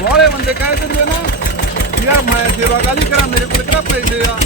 ਵਾਲੇ ਬੰਦੇ ਕਹਿ ਦਿੰਦੇ ਨਾ, ਯਾਰ ਮੈਂ ਸੇਵਾ ਕਾਹਦੀ ਕਰਾਂ? ਮੇਰੇ ਕੋਲ ਕਿਹੜਾ ਪੈਸੇ ਆ?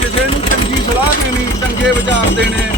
ਕਿਸੇ ਨੂੰ ਚੰਗੀ ਸਲਾਹ ਦੇਣੀ, ਚੰਗੇ ਵਿਚਾਰ ਦੇਣੇ,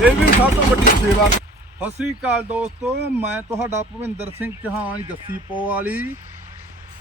ਇਹ ਵੀ ਸਭ ਤੋਂ ਵੱਡੀ ਸੇਵਾ। ਸਤਿ ਸ੍ਰੀ ਅਕਾਲ ਦੋਸਤੋ, ਮੈਂ ਤੁਹਾਡਾ ਭਵਿੰਦਰ ਸਿੰਘ ਚੌਹਾਨ, ਜੱਸੀ ਪੋ ਵਾਲੀ।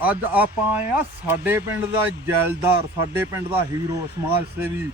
ਅੱਜ ਆਪਾਂ ਆਏ ਆ ਸਾਡੇ ਪਿੰਡ ਦਾ ਜੈਲਦਾਰ, ਸਾਡੇ ਪਿੰਡ ਦਾ ਹੀਰੋ ਸਮਾਜ ਸੇਵੀ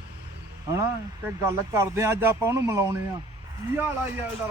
ਹਨਾ? ਤੇ ਗੱਲ ਕਰਦੇ ਆ ਅੱਜ ਆਪਾਂ ਉਹਨੂੰ ਮਿਲਾਉਣੇ ਆ ਕੀ ਹਾਲ ਆ ਜੈਲਦਾਰ?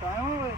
ਕਾਇਮ ਓਏ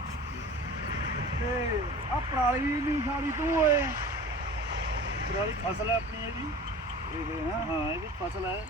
ਤੇ ਆ ਪਰਾਲੀ ਨਹੀਂ ਸਾਰੀ ਤੂੰ ਓਏ। ਪਰਾਲੀ ਫਸਲ ਹੈ ਆਪਣੀ ਇਹਦੀ। ਇਹਦੇ ਨਾ ਹਾਂ। ਇਹਦੀ ਫਸਲ ਹੈ।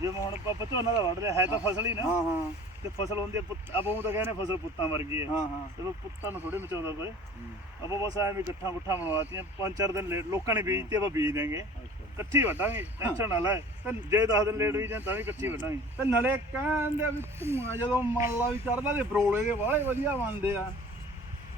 ਜਿਵੇਂ ਹੁਣ ਆਪਾਂ ਝੋਨਾ ਦਾ ਵੱਢ ਰਿਹਾ ਹੈ ਤਾਂ ਫਸਲ ਹੀ ਨਾ। ਹਾਂ ਹਾਂ। ਤੇ ਫਸਲ ਹੁੰਦੀ ਹੈ ਪੁੱਤ ਆਪਾਂ ਤਾਂ ਕਹਿੰਦੇ ਫਸਲ ਪੁੱਤਾਂ ਵਰਗੀ ਹੈ। ਹਾਂ ਹਾਂ। ਤੇ ਪੁੱਤਾਂ ਨੂੰ ਥੋੜੇ ਮਚਾਉਂਦਾ ਪਏ ਆਪਾਂ ਬਸ ਐਵੇਂ ਗੱਠਾਂ ਗੁੱਠਾਂ ਬਣਵਾਤੀਆਂ ਪੰਜ ਚਾਰ ਦਿਨ ਲੇਟ ਲੋਕਾਂ ਨੇ ਬੀਜਤੀ ਆਪਾਂ ਬੀਜ ਦੇਂਗੇ ਇਕੱਠੀ ਵੱਢਾਂਗੇ ਟੈਨਸ਼ਨ ਨਾ ਲੈ। ਤੇ ਜੇ 10 ਦਿਨ ਲੇਟ ਵੀ ਜਾਂ ਤਾਂ ਵੀ ਇਕੱਠੀ ਵੱਢਾਂਗੇ। ਤੇ ਨਲੇ ਕਹਿੰਦੇ ਵੀ ਧੂਆਂ ਜਦੋਂ ਮੰਨ ਲਾ ਵੀ ਚੜਦਾ ਤੇ ਬਰੋਲੇ ਦੇ ਵਾਲੇ ਵਧੀਆ ਬਣਦੇ ਆ।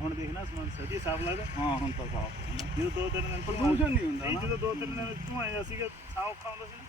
ਹੁਣ ਦੇਖਣਾ ਸਮਾਨ ਸਹੀ ਸਾਫ਼ ਲੱਗਦਾ। ਹਾਂ ਹੁਣ ਤਾਂ ਸਾਫ਼ ਜਦੋਂ ਦੋ ਤਿੰਨ ਦਿਨ ਪ੍ਰਦੂਸ਼ਣ ਨਹੀਂ ਹੁੰਦਾ ਨਾ। ਜਦੋਂ ਦੋ ਤਿੰਨ ਦਿਨ ਧੂਆਂ ਆਇਆ ਸੀਗਾ ਸਾਹ ਔਖਾ ਹੁੰਦਾ ਸੀ ਨਾ।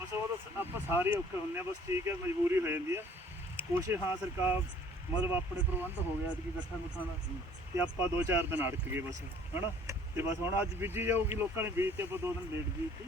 ਬਸ ਉਹ ਤਾਂ ਆਪਾਂ ਸਾਰੇ ਔਖੇ ਹੁੰਨੇ ਆ ਬਸ ਠੀਕ ਹੈ ਮਜਬੂਰੀ ਹੋ ਜਾਂਦੀ ਆ। ਕੋਸ਼ਿਸ਼ ਹਾਂ ਸਰਕਾਰ ਮਤਲਬ ਆਪਣੇ ਪ੍ਰਬੰਧ ਹੋ ਗਿਆ ਕਿ ਇਕੱਠਾ ਗੁੱਠਾਂ ਦਾ। ਤੇ ਆਪਾਂ ਦੋ ਚਾਰ ਦਿਨ ਅੜਕ ਗਏ ਬਸ ਹਨਾ? ਤੇ ਬਸ ਹੁਣ ਅੱਜ ਬੀਜੀ ਜਾਊਗੀ ਲੋਕਾਂ ਨੇ ਬੀਜ ਤੇ ਆਪਾਂ ਦੋ ਦਿਨ ਲੇਟ ਬੀਜਤੀ।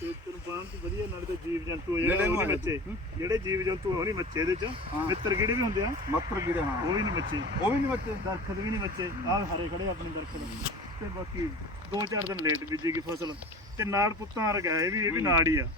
ਤੇ ਤੈਨੂੰ ਪਾਣ ਦੀ ਵਧੀਆ ਨਾਲੇ ਤਾਂ ਜੀਵ ਜੰਤੂ ਜਿਹੜੇ ਉਹ ਨਹੀਂ ਮੱਚੇ। ਜਿਹੜੇ ਜੀਵ ਜੰਤੂ ਉਹ ਨਹੀਂ ਮੱਚੇ ਇਹਦੇ ਚ। ਮਿੱਤਰ ਕੀੜੇ ਵੀ ਹੁੰਦੇ ਆ। ਮੱਤਰ ਕੀੜੇ ਹਾਂ। ਉਹ ਵੀ ਨਹੀਂ ਮੱਚੇ। ਉਹ ਵੀ ਨਹੀਂ ਬੱਚੇ ਦਰਖਤ ਵੀ ਨਹੀਂ ਮੱਚੇ। ਆਹ ਹਰੇ ਖੜੇ ਆਪਣੇ ਦਰਖਤ। ਤੇ ਬਾਕੀ ਦੋ ਚਾਰ ਦਿਨ ਲੇਟ ਬੀਜੇਗੀ ਫਸਲ। ਤੇ ਨਾੜ ਪੁੱਤਾਂ ਵਰਗਾ ਇਹ ਵੀ ਇਹ ਵੀ ਨਾੜ ਹੀ ਆ।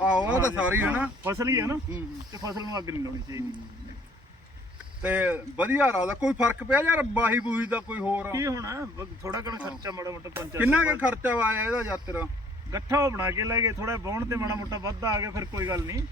ਆ ਉਹ ਤਾਂ ਸਾਰੀ ਹੈ ਨਾ। ਫਸਲ ਹੀ ਹੈ ਨਾ। ਤੇ ਫਸਲ ਨੂੰ ਅੱਗ ਨਹੀਂ ਲਾਉਣੀ ਚਾਹੀਦੀ। ਤੇ ਵਧੀਆ ਰਾਦਾ ਕੋਈ ਫ਼ਰਕ ਪਿਆ ਯਾਰ ਬਾਹੀ ਬੂਹੀ ਦਾ ਕੋਈ ਹੋਰ? ਕੀ ਹੋਣਾ? ਥੋੜਾ ਘਣਾ ਖਰਚਾ ਮਾੜਾ ਮੋਟਾ ਪੰਚਾਇਤ ਕਿੰਨਾ ਕੁ ਖਰਚਾ ਆਇਆ ਇਹਦਾ ਯਾਤਰਾ? ਗੱਠਾ ਉਹ ਬਣਾ ਕੇ ਲੈ ਗਏ ਥੋੜਾ ਬਾਉਣ ਤੇ ਮਾੜਾ ਮੋਟਾ ਵੱਧਾ ਆ ਗਿਆ ਫਿਰ ਕੋਈ ਗੱਲ ਨਹੀਂ।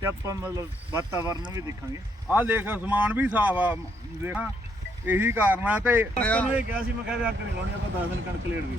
ਤੇ ਆਪਾਂ ਮਤਲਬ ਵਾਤਾਵਰਨ ਨੂੰ ਵੀ ਦੇਖਾਂਗੇ। ਆਹ ਦੇਖ ਸਮਾਨ ਵੀ ਸਾਫ਼ ਆ। ਦੇਖ ਇਹੀ ਕਾਰਨ ਆ ਤੇ ਤੈਨੂੰ ਇਹ ਕਿਹਾ ਸੀ ਮੈਂ ਕਿਹਾ ਵੀ ਅੱਗ ਨਹੀਂ ਲਾਉਣੀ ਆਪਾਂ 10 ਦਿਨ ਕਣਕ ਲੇਟ ਗਈ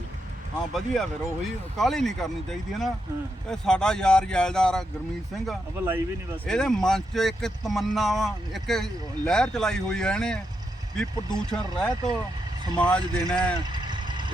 ਹਾਂ ਵਧੀਆ ਫਿਰ ਉਹੀ ਕਾਹਲੀ ਨਹੀਂ ਕਰਨੀ ਚਾਹੀਦੀ ਹੈ। ਨਾ ਇਹ ਸਾਡਾ ਯਾਰ ਆ ਗੁਰਮੀਤ ਸਿੰਘ ਆਪਾਂ ਲਾਈ ਵੀ ਨਹੀਂ ਬਸ। ਇਹਦੇ ਮਨ 'ਚ ਇੱਕ ਤਮੰਨਾ ਵਾ ਇੱਕ ਲਹਿਰ ਚਲਾਈ ਹੋਈ ਹੈ ਇਹਨੇ ਵੀ ਪ੍ਰਦੂਸ਼ਣ ਰਹਿਤ ਸਮਾਜ ਦੇਣਾ।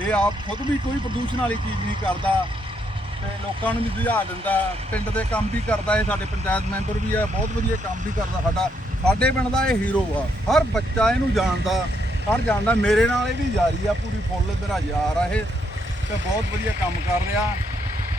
ਇਹ ਆਪ ਖੁਦ ਵੀ ਕੋਈ ਪ੍ਰਦੂਸ਼ਣ ਵਾਲੀ ਚੀਜ਼ ਨਹੀਂ ਕਰਦਾ ਤੇ ਲੋਕਾਂ ਨੂੰ ਵੀ ਸੁਝਾਅ ਦਿੰਦਾ ਪਿੰਡ ਦੇ ਕੰਮ ਵੀ ਕਰਦਾ ਇਹ ਸਾਡੇ ਪੰਚਾਇਤ ਮੈਂਬਰ ਵੀ ਹੈ ਬਹੁਤ ਵਧੀਆ ਕੰਮ ਵੀ ਕਰਦਾ ਸਾਡਾ। ਸਾਡੇ ਪਿੰਡ ਦਾ ਇਹ ਹੀਰੋ ਆ ਹਰ ਬੱਚਾ ਇਹਨੂੰ ਜਾਣਦਾ ਹਰ ਜਾਣਦਾ ਮੇਰੇ ਨਾਲ ਇਹਦੀ ਯਾਰੀ ਆ ਪੂਰੀ ਫੁੱਲ ਮੇਰਾ ਯਾਰ ਆ ਇਹ। ਤੇ ਬਹੁਤ ਵਧੀਆ ਕੰਮ ਕਰ ਰਿਹਾ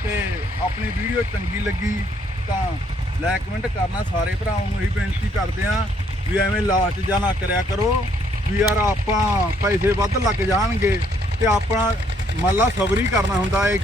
ਤੇ ਆਪਣੀ ਵੀਡੀਓ ਚੰਗੀ ਲੱਗੀ ਤਾਂ ਲਾਈਕ ਕਮੈਂਟ ਕਰਨਾ ਸਾਰੇ ਭਰਾਵਾਂ ਨੂੰ ਇਹੀ ਬੇਨਤੀ ਕਰਦੇ ਆ ਵੀ ਐਵੇਂ ਲਾਲਚ ਜਾਂ ਨਾ ਕਰਿਆ ਕਰੋ ਵੀ ਯਾਰ ਆਪਾਂ ਪੈਸੇ ਵੱਧ ਲੱਗ ਜਾਣਗੇ ਤੇ ਆਪਣਾ ਮੰਨ ਲਾ ਸਬਰ ਹੀ ਕਰਨਾ ਹੁੰਦਾ ਇੱਕ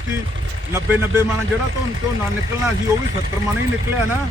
90 90 ਮਣ ਜਿਹੜਾ ਧੁੰਨ ਝੋਨਾ ਨਿਕਲਣਾ ਸੀ, ਉਹ ਵੀ 70 ਮਣ ਹੀ ਨਿਕਲਿਆ ਨਾ।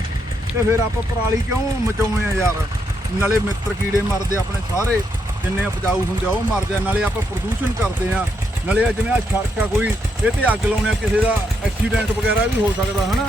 ਤੇ ਫਿਰ ਆਪਾਂ ਪਰਾਲੀ ਕਿਉਂ ਮਚਾਉਂਦੇ ਆ ਯਾਰ? ਨਾਲੇ ਮਿੱਤਰ ਕੀੜੇ ਮਰਦੇ ਆਪਣੇ ਸਾਰੇ, ਜਿੰਨੇ ਉਪਜਾਊ ਹੁੰਦੇ ਆ ਉਹ ਮਰਦੇ ਆ। ਨਾਲੇ ਆਪਾਂ ਪ੍ਰਦੂਸ਼ਣ ਕਰਦੇ ਆ। ਨਾਲੇ ਆਹ ਜਿਵੇਂ ਆ ਸੜਕ ਆ ਕੋਈ, ਇਹ ਤੇ ਅੱਗ ਲਾਉਣੇ ਆ ਕਿਸੇ ਦਾ ਐਕਸੀਡੈਂਟ ਵਗੈਰਾ ਵੀ ਹੋ ਸਕਦਾ, ਹਨਾ?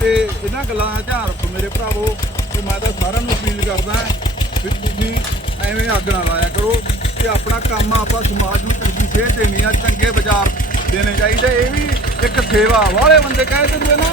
ਤੇ ਇਹਨਾਂ ਗੱਲਾਂ ਦਾ ਧਿਆਨ ਰੱਖੋ ਮੇਰੇ ਭਰਾਵੋ, ਤੇ ਮੈਂ ਤਾਂ ਸਾਰਿਆਂ ਨੂੰ ਅਪੀਲ ਕਰਦਾ ਕਿ ਤੁਸੀਂ ਐਵੇਂ ਅੱਗ ਨਾ ਲਾਇਆ ਕਰੋ, ਤੇ ਆਪਣਾ ਕੰਮ ਆਪਾਂ ਸਮਾਜ ਨੂੰ ਚੰਗੀ ਸੇਧ ਦੇਣੀ ਆ, ਚੰਗੇ ਵਿਚਾਰ ਦੇਣੇ ਚਾਹੀਦੇ। ਇਹ ਵੀ ਇੱਕ ਸੇਵਾ ਵਾਲੇ ਬੰਦੇ ਕਹਿ ਦਿੰਦੇ ਨਾ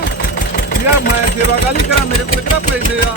ਵੀ ਯਾਰ ਮੈਂ ਸੇਵਾ ਕਾਹਦੀ ਕਰਾਂ, ਮੇਰੇ ਕੋਲ ਕਿਹੜਾ ਪੈਸੇ ਆ?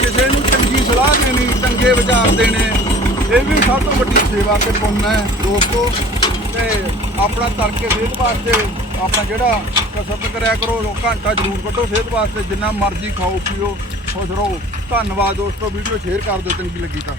ਕਿਸੇ ਨੂੰ ਚੰਗੀ ਸਲਾਹ ਦੇਣੀ, ਚੰਗੇ ਵਿਚਾਰ ਦੇਣੇ, ਇਹ ਵੀ ਸਭ ਤੋਂ ਵੱਡੀ ਸੇਵਾ ਤੇ ਪੁੰਨ ਹੈ, ਦੋਸਤੋ। ਤੇ ਆਪਣਾ ਤੜਕੇ ਸਿਹਤ ਵਾਸਤੇ ਆਪਣਾ ਜਿਹੜਾ ਕਸਰਤ ਕਰਿਆ ਕਰੋ ਲੋ ਘੰਟਾ ਜ਼ਰੂਰ ਕੱਢੋ ਸਿਹਤ ਵਾਸਤੇ, ਜਿੰਨਾ ਮਰਜ਼ੀ ਖਾਓ, ਪੀਓ, ਖੁਸ਼ ਰਹੋ। ਧੰਨਵਾਦ ਦੋਸਤੋ, ਵੀਡੀਓ ਸ਼ੇਅਰ ਕਰ ਦਿਓ ਚੰਗੀ ਲੱਗੀ ਤਾਂ।